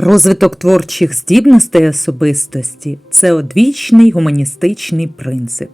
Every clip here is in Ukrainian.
Розвиток творчих здібностей особистості це одвічний гуманістичний принцип.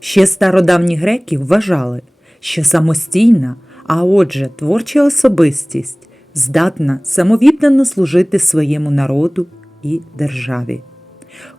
Ще стародавні греки вважали, що самостійна, а отже, творча особистість здатна самовіддано служити своєму народу і державі.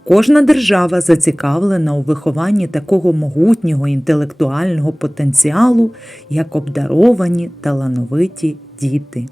Кожна держава зацікавлена у вихованні такого могутнього інтелектуального потенціалу, як обдаровані талановиті діти.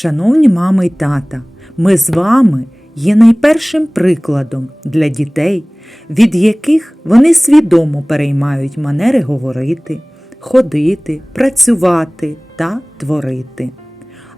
Шановні мами й тата, ми з вами є найпершим прикладом для дітей, від яких вони свідомо переймають манери говорити, ходити, працювати та творити.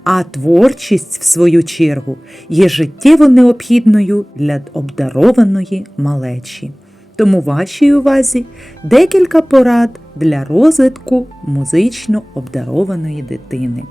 А творчість, в свою чергу, є життєво необхідною для обдарованої малечі. Тому вашій увазі декілька порад для розвитку музично обдарованої дитини.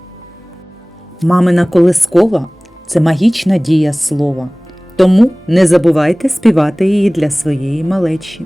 Мамина колискова це магічна дія слова, тому не забувайте співати її для своєї малечі.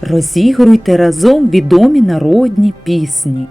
Розігруйте разом відомі народні пісні.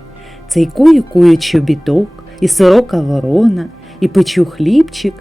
Цей кує кує чобіток, і сорока ворона, і печу хлібчик,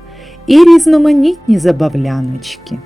і різноманітні забавляночки.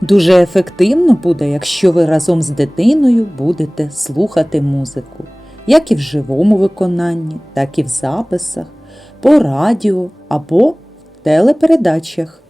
Дуже ефективно буде, якщо ви разом з дитиною будете слухати музику, як і в живому виконанні, так і в записах, по радіо або в телепередачах.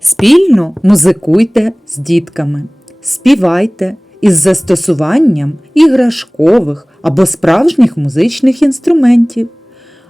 Спільно музикуйте з дітками, співайте із застосуванням іграшкових або справжніх музичних інструментів,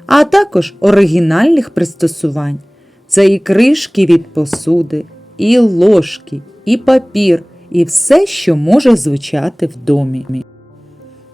а також оригінальних пристосувань. Це і кришки від посуди, і ложки, і папір, і все, що може звучати в домі.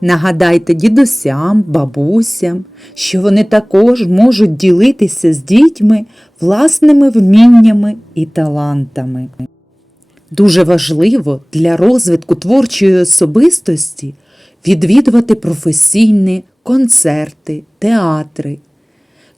Нагадайте дідусям, бабусям, що вони також можуть ділитися з дітьми власними вміннями і талантами. Дуже важливо для розвитку творчої особистості відвідувати професійні концерти, театри.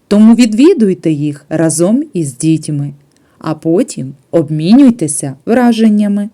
Тому відвідуйте їх разом із дітьми, а потім обмінюйтеся враженнями.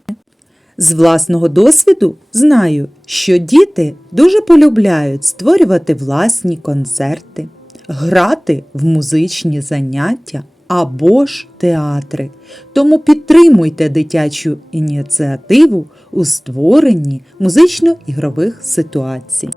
З власного досвіду знаю, що діти дуже полюбляють створювати власні концерти, грати в музичні заняття або ж театри. Тому підтримуйте дитячу ініціативу у створенні музично-ігрових ситуацій.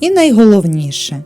І найголовніше,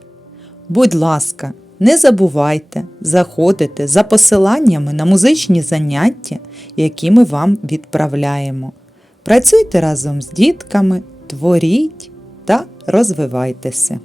будь ласка, не забувайте заходити за посиланнями на музичні заняття, які ми вам відправляємо. Працюйте разом з дітками, творіть та розвивайтеся.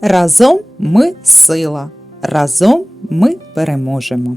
Разом ми сила, разом ми переможемо.